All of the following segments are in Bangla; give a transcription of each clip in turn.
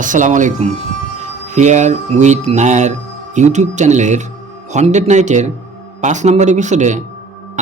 আসসালামু আলাইকুম। ফিয়ার উইথ নায়ার ইউটিউব চ্যানেলের হন্ড্রেড নাইটের পাঁচ নম্বর এপিসোডে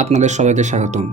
আপনাদের সবাইকে স্বাগতম।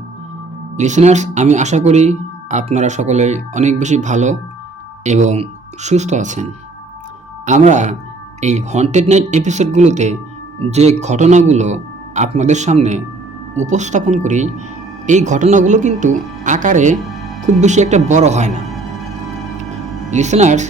লিসেনার্স আমি আশা করি আপনারা সকলে অনেক বেশি ভালো এবং সুস্থ আছেন। আমরা এই হন্টেড নাইট এপিসোডগুলোতে যে ঘটনাগুলো আপনাদের সামনে উপস্থাপন করি, এই ঘটনাগুলো কিন্তু আকারে খুব বেশি একটা বড় হয় না। লিসেনার্স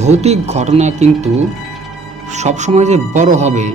ভৌতিক ঘটনা কিন্তু সবসময় যে বড় হবে,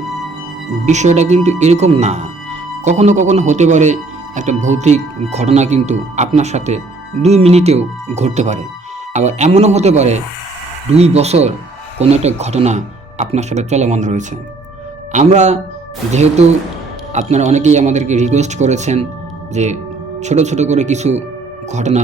বিষয়টা কিন্তু এরকম না। কখনো কখনো হতে পারে একটা ভৌতিক ঘটনা কিন্তু আপনার সাথে দুই মিনিটেও ঘটতে পারে। আবার এমনও হতে পারে দুই বছর কোনো একটা ঘটনা আপনার সাথে চলমান রয়েছে। আমরা যেহেতু আপনারা অনেকেই আমাদেরকে রিকোয়েস্ট করেছেন যে ছোট ছোট করে কিছু ঘটনা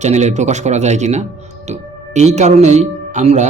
চ্যানেলে প্রকাশ করা যায় কি না তো এই কারণেই আমরা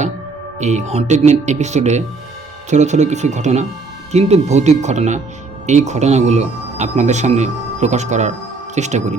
এই হন্টেড নেট এপিসোডে ছোট ছোট কিছু ঘটনা, কিন্তু ভৌতিক ঘটনা, এই ঘটনাগুলো আপনাদের সামনে প্রকাশ করার চেষ্টা করি।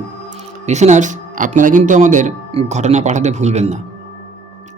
লিসেনার্স আপনারা কিন্তু আমাদের ঘটনা পাঠাতে ভুলবেন না।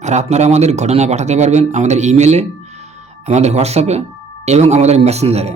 আর আপনারা আমাদের ঘটনা পাঠাতে পারবেন আমাদের ইমেলে আমাদের হোয়াটসঅ্যাপে এবং আমাদের মেসেঞ্জারে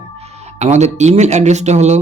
আমাদের ইমেল অ্যাড্রেসটা হলো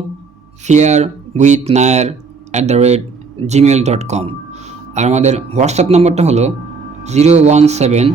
fear with Nair at the rate Gmail dot com আর আমাদের হোয়াটসঅ্যাপ নাম্বারটা হলো zero one seven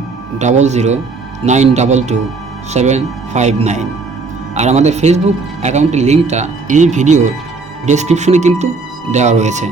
double zero nine double two seven five nine আর আমাদের ফেসবুক অ্যাকাউন্টের লিঙ্কটা এই ভিডিওর ডেসক্রিপশনে কিন্তু দেওয়া রয়েছে।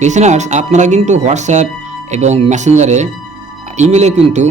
লিসেনার্স আপনারা কিন্তু হোয়াটসঅ্যাপ এবং মেসেঞ্জারে ইমেলে কিন্তু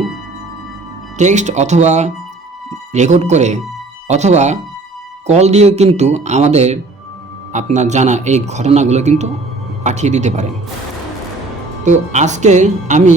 টেক্সট অথবা রেকর্ড করে অথবা কল দিয়েও কিন্তু আমাদের আপনার জানা এই ঘটনাগুলো কিন্তু পাঠিয়ে দিতে পারেন। তো আজকে আমি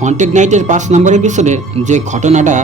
হন্টেড নাইটের পাঁচ নম্বর এপিসোডে যে ঘটনাটা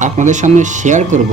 আপনাদের সামনে শেয়ার করব,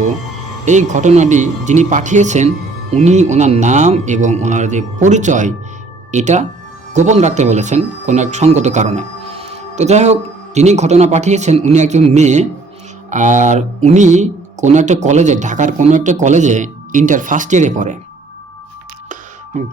এই ঘটনাটি যিনি পাঠিয়েছেন, উনি ওনার নাম এবং ওনার যে পরিচয়, এটা গোপন রাখতে বলেছেন কোনো এক সঙ্গত কারণে। তো যাই হোক, যিনি ঘটনা পাঠিয়েছেন, উনি একজন মেয়ে আর উনি কোনো একটা কলেজে ঢাকার কোনো একটা কলেজে ইন্টার ফার্স্ট ইয়ারে পড়ে।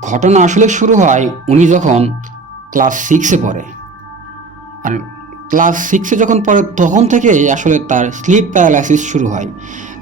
ঘটনা আসলে শুরু হয় উনি যখন ক্লাস সিক্সে পড়ে। আর ক্লাস সিক্সে যখন পড়ে, তখন থেকেই আসলে তার স্লিপ প্যারালাইসিস শুরু হয়।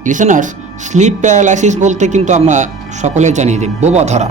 লিসেনার্স স্লিপ প্যারালাইসিস বলতে কিন্তু আমরা সকলে জানি যে বোবা ধরা।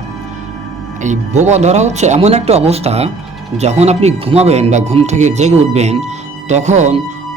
এই বোবা ধরা হচ্ছে এমন একটা অবস্থা, যখন আপনি ঘুমাবেন বা ঘুম থেকে জেগে উঠবেন, তখন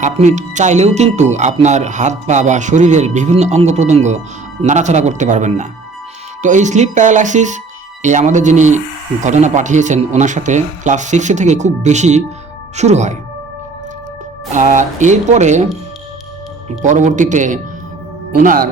আপনি চাইলেও কিন্তু আপনার হাত পা বা শরীরের বিভিন্ন অঙ্গ প্রত্যঙ্গ নাড়াচাড়া করতে পারবেন না। তো এই স্লিপ প্যারালাইসিস এই আমাদের যিনি ঘটনা পাঠিয়েছেন, ওনার সাথে ক্লাস সিক্সে থেকে খুব বেশি শুরু হয়। এরপরে পরবর্তীতে ওনার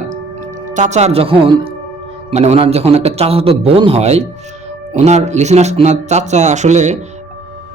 চাচার যখন মানে ওনার যখন একটা চাচাতো বোন হয় ওনার লিসেনার্স ওনার চাচা আসলে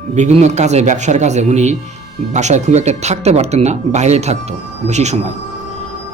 বিভিন্ন কাজে, ব্যবসার কাজে উনি বাসায় খুব একটা থাকতে পারতেন না, বাইরে থাকতো বেশি সময়।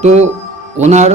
তো ওনার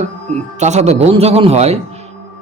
চাচাতো বোন যখন হয়,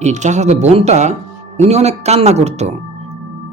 এই চাচাতো বোনটা উনি অনেক কান্না করতো।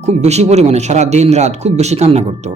খুব বেশি পরিমাণে, সারা দিন রাত খুব বেশি কান্না করতো।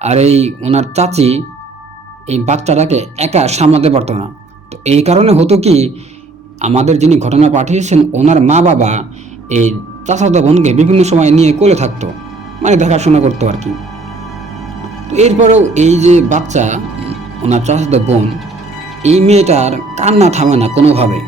আর এই ওনার চাচি এই বাচ্চাটাকে একা সামলাতে পারতো না। তো এই কারণে হতো কি, আমাদের যিনি ঘটনা পাঠিয়েছেন, ওনার মা বাবা এই চাচাতো বোনকে বিভিন্ন সময় নিয়ে কোলে থাকতো মানে দেখাশোনা করতো আর কি। তো এরপরেও এই যে বাচ্চা, ওনার চাচাতো বোন, এই মেয়েটার কান্না থামে না কোনোভাবে।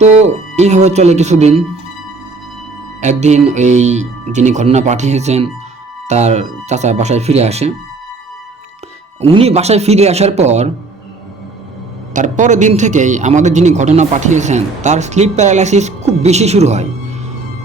তো এইভাবে চলে কিছুদিন। একদিন এই যিনি ঘটনা পাঠিয়েছেন, তার চাচা বাসায় ফিরে আসে। উনি বাসায় ফিরে আসার পর, তার পরের দিন থেকেই আমাদের যিনি ঘটনা পাঠিয়েছেন, তার স্লিপ প্যারালাইসিস খুব বেশি শুরু হয়।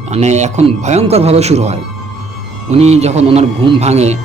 মানে এখন ভয়ঙ্করভাবে শুরু হয়। উনি যখন ওনার ঘুম ভাঙে,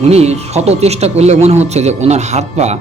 উনি শত চেষ্টা করলে মনে হচ্ছে যে ওনার হাত পা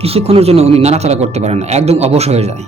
কিছুক্ষণের জন্য উনি নাড়াচাড়া করতে পারেন না, একদম অবশ হয়ে যায়।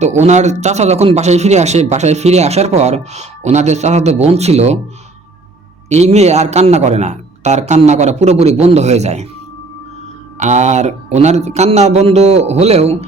তো ওনার চাচা যখন বাসায় ফিরে আসে, বাসায় ফিরে আসার পর ওনাদের চাচাতো বোন ছিল, এই মেয়ে আর কান্না করে না। তার কান্না করা পুরোপুরি বন্ধ হয়ে যায়। আর ওনার কান্না বন্ধ হলেও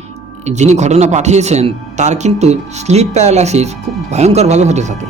যিনি ঘটনা পাঠিয়েছেন, তার কিন্তু স্লিপ প্যারালাইসিস খুব ভয়ঙ্করভাবে হতে থাকে।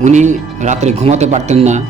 উনি রাত্রে ঘুমাতে পারতেন না,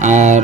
আর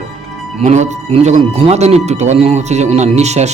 মনে হচ্ছে উনি যখন ঘুমাতেন একটু, তখন মনে হচ্ছে যে ওনার নিঃশ্বাস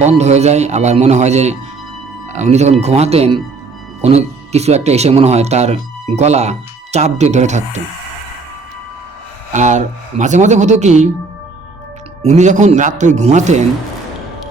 বন্ধ হয়ে যায়। আবার মনে হয় যে, উনি যখন ঘুমাতেন, কোনো কিছু একটা এসে মনে হয় তার গলা চাপ দিয়ে ধরে থাকতো। আর মাঝে মাঝে হতো কি, উনি যখন রাত্রে ঘুমাতেন,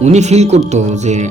উনি ফিল করতো যে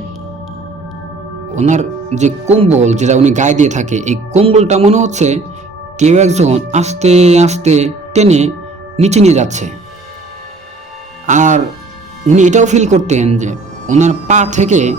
ওনার যে কম্বল যেটা উনি গায়ে দিয়ে থাকে, এই কম্বলটা মনে হচ্ছে কেউ একজন আস্তে আস্তে টেনে নিচে নিয়ে যাচ্ছে। আর উনি এটাও ফিল করতেন যে ওনার পা থেকে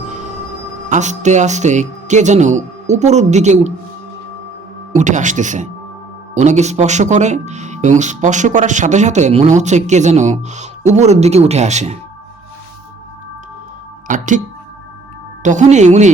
আস্তে আস্তে কে যেন উপরের দিকে উঠ- আসতেছে। ওনাকে স্পর্শ করে এবং স্পর্শ করার সাথে সাথে মনে হচ্ছে কে যেন উপরের দিকে উঠে আসে। আর ঠিক তখনই উনি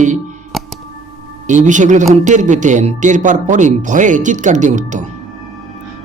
এই বিষয়গুলো তখন টের পেতেন। টের পাওয়ার পরে ভয়ে চিৎকার দিয়ে উঠত।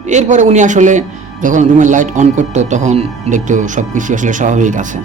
এরপরে উনি আসলে যখন রুমের লাইট অন করতো, তখন দেখতো সব কিছু আসলে স্বাভাবিক আছে।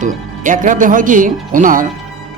তো এক রাতে হয় কি, ওনার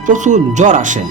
প্রচুর জ্বর আসে।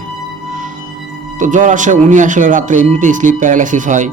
তো জ্বর আসে, উনি আসলে রাত্রে এমনিতেই স্লিপ প্যারালাইসিস হয়।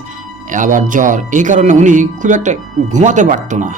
আবার জ্বর। এই কারণে উনি খুব একটা ঘুমাতে পারতো না।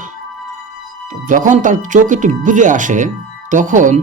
যখন তার চোখ একটু বুঝে আসে, তখন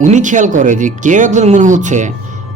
উনি খেয়াল করে যে কেউ একজন মনে হচ্ছে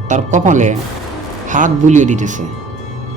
তার কপালে হাত বুলিয়ে দিতেছে।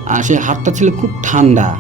আর সেই হাতটা ছিল খুব ঠান্ডা।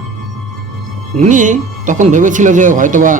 উনি তখন ভেবেছিল যে হয়তোবা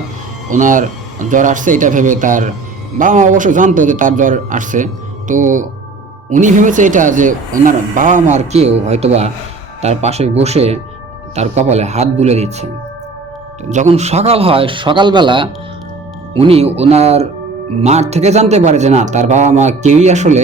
ওনার জ্বর আসছে, এটা ভেবে তার বাবা মা অবশ্য জানতো যে তার জ্বর আসছে। তো উনি ভেবেছে এটা যে ওনার বাবা মার কেউ হয়তোবা তার পাশে বসে তার কপালে হাত বুলে দিচ্ছেন যখন সকাল হয়, সকালবেলা উনি ওনার মার থেকে জানতে পারে যে না, তার বাবা মা কেউই আসলে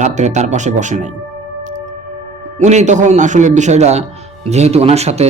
রাত্রে তার পাশে বসে নাই। উনি তখন আসলে বিষয়টা, যেহেতু ওনার সাথে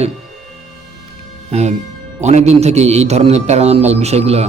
অনেক দিন থেকে এই ধরনের প্যারানর্মাল বিষয়গুলো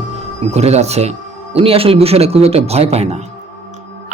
ঘটে যাচ্ছে, উনি আসলে বিষয়টা খুব একটা ভয় পায় না।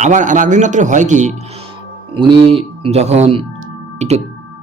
আবার আর একদিন রাত্রে হয় কি, উনি যখন একটু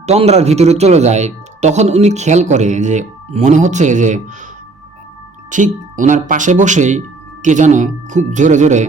তন্দ্রার ভিতরে চলে যায়, তখন উনি খেয়াল করে যে, মনে হচ্ছে যে, ঠিক ওনার পাশে বসেই কে যেন খুব জোরে জোরে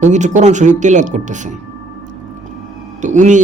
পবিত্র কোরআন শরীফ তেলাওয়াত করতেছে। তো উনি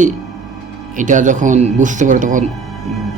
এটা যখন বুঝতে পারে, তখন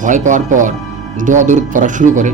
ভয় পাওয়ার পর দোয়া দরুদ পড়া শুরু করে।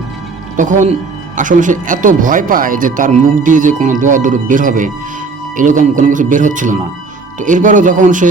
তখন আসলে সে এত ভয় পায় যে, তার মুখ দিয়ে যে কোনো দোয়া দরুদ বের হবে, এরকম কোনো কিছু বের হচ্ছিল না। তো এরপরেও যখন সে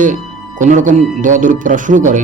কোনো রকম দোয়া দরুদ পড়া শুরু করে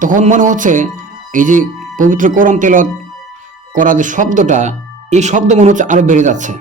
তখন মনে হচ্ছে এই যে পবিত্র কোরআন তেলাওয়াত করা যে শব্দটা, এই শব্দ মনে হচ্ছে আরও বেড়ে যাচ্ছে।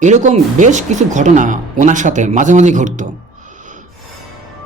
এরকম বেশ কিছু ঘটনা ওনার সাথে মাঝে মাঝে ঘটতো।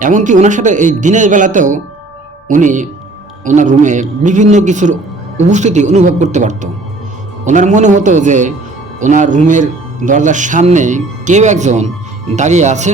এমনকি ওনার সাথে এই দিনের বেলাতেও উনি ওনার রুমে বিভিন্ন কিছুর উপস্থিতি অনুভব করতে পারতো। ওনার মনে হতো যে ওনার রুমের দরজার সামনে কেউ একজন দাঁড়িয়ে আছে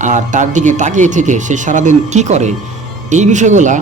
আর তার দিকে তাকিয়ে থেকে সে সারাদিন কি করে এই বিষয়গুলা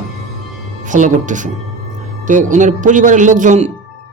ফলো করতেছে। তো ওনার পরিবারের লোকজন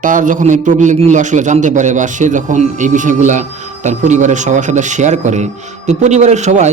তার যখন এই প্রবলেমগুলো আসলে জানতে পারে বা সে যখন এই বিষয়গুলা তার পরিবারের সবার সাথে শেয়ার করে, তো পরিবারের সবাই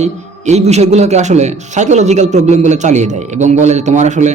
এই বিষয়গুলোকে আসলে সাইকোলজিক্যাল প্রবলেম বলে চালিয়ে দেয় এবং বলে যে, তোমার আসলে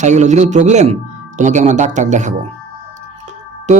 সাইকোলজিক্যাল প্রবলেম তোমাকে আমরা ডাক্তার দেখাবো। তো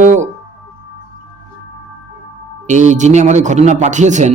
এই যিনি আমাদের ঘটনা পাঠিয়েছেন,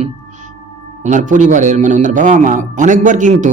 ওনার পরিবারের মানে ওনার বাবা মা অনেকবার কিন্তু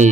এই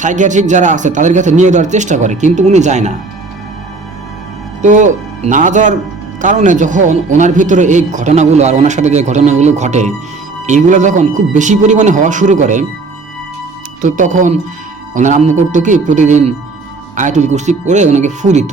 সাইকিয়াট্রিক যারা আছে, তাদের কাছে নিয়ে দেওয়ার চেষ্টা করে, কিন্তু উনি যায় না। তো না যাওয়ার কারণে যখন ওনার ভিতরে এই ঘটনাগুলো আর ওনার সাথে যে ঘটনাগুলো ঘটে, এইগুলো যখন খুব বেশি পরিমাণে হওয়া শুরু করে, তো তখন ওনার আম্মু করতো কি, প্রতিদিন আয়াতুল কুর্সি পরে ওনাকে ফু দিত।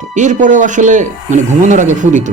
তো এরপরেও আসলে মানে ঘুমানোর আগে ফু দিত।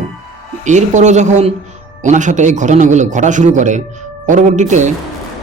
এরপরেও যখন ওনার সাথে এই ঘটনাগুলো ঘটা শুরু করে, পরবর্তীতে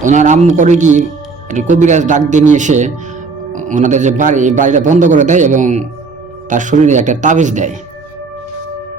ওনার আম্মু করে কি কবিরাজ ডাক দিয়ে নিয়ে এসে ওনাদের যে বাড়ি বাড়িটা বন্ধ করে দেয় এবং তার শরীরে একটা তাবিজ দেয়।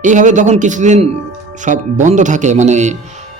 এইভাবে তখন কিছুদিন সব বন্ধ থাকে মানে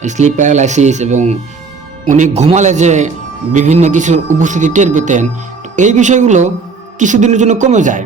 স্লিপ প্যারালাইসিস এবং উনি ঘুমালে যে বিভিন্ন কিছুর উপস্থিতি টের পেতেন এই বিষয়গুলো কিছুদিনের জন্য কমে যায়।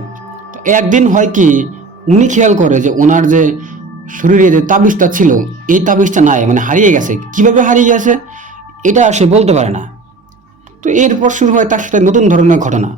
তো একদিন হয় কি, উনি খেয়াল করে যে ওনার যে শরীরে যে তাবিজটা ছিল, এই তাবিজটা নাই মানে হারিয়ে গেছে। কীভাবে হারিয়ে গেছে? এটা সে বলতে পারে না। তো এরপর শুরু হয় তার সাথে নতুন ধরনের ঘটনা।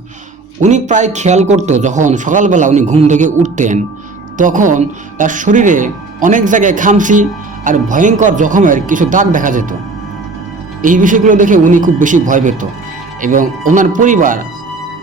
উনি প্রায় খেয়াল করতো যখন সকালবেলা উনি ঘুম থেকে উঠতেন, তখন তার শরীরে অনেক জায়গায় খামসি আর ভয়ঙ্কর জখমের কিছু দাগ দেখা যেত। এই বিষয়গুলো দেখে উনি খুব বেশি ভয় পেত এবং ওনার পরিবার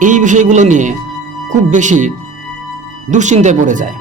এই বিষয়গুলো নিয়ে খুব বেশি দুশ্চিন্তায় পড়ে যায়।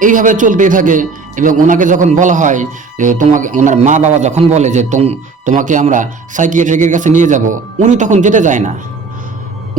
এইভাবে চলতেই থাকে এবং ওনাকে যখন বলা হয় যে তোমাকে, ওনার মা বাবা যখন বলে যে তোম, তোমাকে আমরা সাইকিয়াট্রিকের কাছে নিয়ে যাব, উনি তখন যেতে যায় না।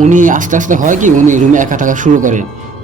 উনি আস্তে আস্তে হয় কি, উনি রুমে একা থাকা শুরু করে।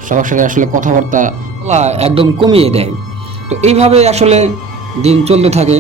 সবার সাথে আসলে কথাবার্তা একদম কমিয়ে দেয়। তো এইভাবে আসলে দিন চলতে থাকে।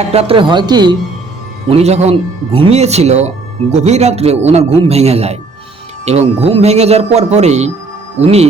এক রাত্রে হয় কি, উনি যখন ঘুমিয়েছিল, গভীর রাত্রে ওনার ঘুম ভেঙে যায়। এবং ঘুম ভেঙে যাওয়ার পর পরেই উনি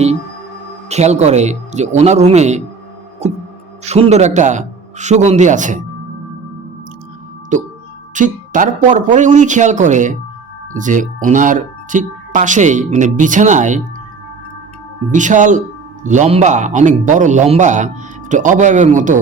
খেয়াল করে যে ওনার রুমে সুন্দর একটা সুগন্ধি আছে। তো ঠিক তারপর পরে উনি খেয়াল করে যে ওনার ঠিক পাশেই মানে বিছানায় বিশাল লম্বা, অনেক বড় লম্বা, একটা অবয়বের মতো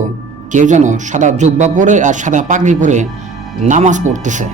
কেউ যেন সাদা জুব্বা পরে আর সাদা পাগড়ি পরে নামাজ পড়তেছে।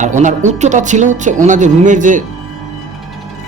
আর ওনার উচ্চতা ছিল হচ্ছে ওনাদের রুমের যে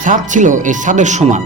ছাদ ছিল, এই ছাদের সমান।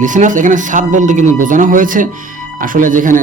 লিসেনার্স, এখানে ছাদ বলতে কিন্তু বোঝানো হয়েছে আসলে যেখানে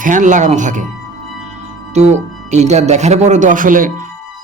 ফ্যান লাগানো থাকে। তো এইটা দেখার পরে তো আসলে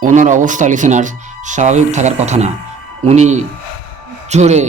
ওনার অবস্থা লিসেনার্স স্বাভাবিক থাকার কথা না। উনি জোরে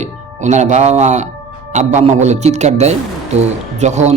ওনার বাবা মা আব্বা আম্মা বলে চিৎকার দেয়। তো যখন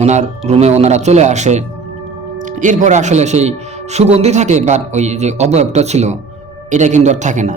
ওনার রুমে ওনারা চলে আসে, এরপরে আসলে সেই সুগন্ধি থাকে বা ওই যে অবয়বটা ছিল, এটা কিন্তু আর থাকে না।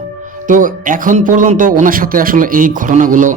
তো এখন পর্যন্ত ওনার সাথে আসলে এই ঘটনাগুলো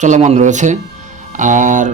চলমান রয়েছে। আর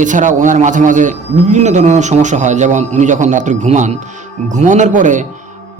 এছাড়া ওনার মাঝে মাঝে বিভিন্ন ধরনের সমস্যা হয়। যেমন উনি যখন রাত্রে ঘুমান, ঘুমানোর পরে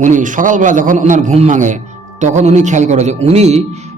উনি সকালবেলা যখন ওনার ঘুম ভাঙে, তখন উনি খেয়াল করে যে উনি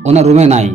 ওনার রুমে নাই।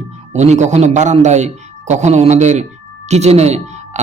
উনি কখনো বারান্দায়, কখনো ওনাদের কিচেনে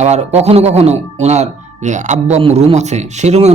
আবার কখনো কখনো ওনার যে আব্বু আম্মু রুম আছে, সেই রুমে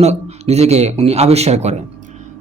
নিজেকে উনি আবিষ্কার করে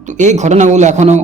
তো এই ঘটনাগুলো এখনও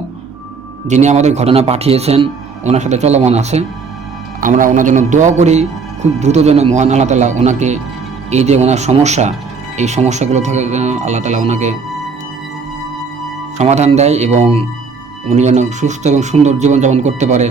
যিনি আমাদের ঘটনা পাঠিয়েছেন, ওনার সাথে চলমান আছে। আমরা ওনার জন্য দোয়া করি, খুব দ্রুত যেন মহান আল্লাহ তালা ওনাকে এই যে ওনার সমস্যা, এই সমস্যাগুলো থেকে যেন আল্লাহ তালা ওনাকে সমাধান দেয় এবং উনি যেন সুস্থ এবং সুন্দর জীবনযাপন করতে পারে।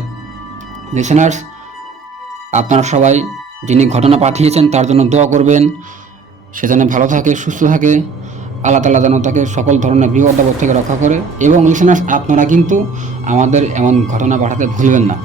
লিসেনার্স আপনারা সবাই যিনি ঘটনা পাঠিয়েছেন তার জন্য দোয়া করবেন। সে যেন ভালো থাকে, সুস্থ থাকে। আল্লাহ তালা যেন তাকে সকল ধরনের বিপদ আপদ থেকে রক্ষা করে। এবং লিসেনার্স আপনারা কিন্তু আমাদের এমন ঘটনা পাঠাতে ভুলবেন না।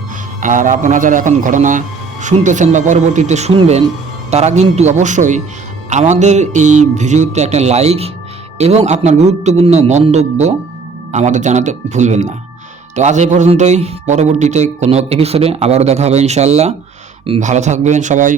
আর আপনারা যারা এখন ঘটনা শুনতেছেন বা পরবর্তীতে শুনবেন তারা কিন্তু অবশ্যই আমাদের এই ভিডিওতে একটা লাইক এবং আপনার গুরুত্বপূর্ণ মন্তব্য আমাদের জানাতে ভুলবেন না। তো আজ এই পর্যন্তই। পরবর্তীতে কোনো এপিসোডে আবারও দেখা হবে ইনশাল্লাহ ভালো থাকবেন সবাই,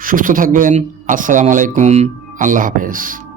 সুস্থ থাকবেন। আসসালামু আলাইকুম। আল্লাহ হাফেজ।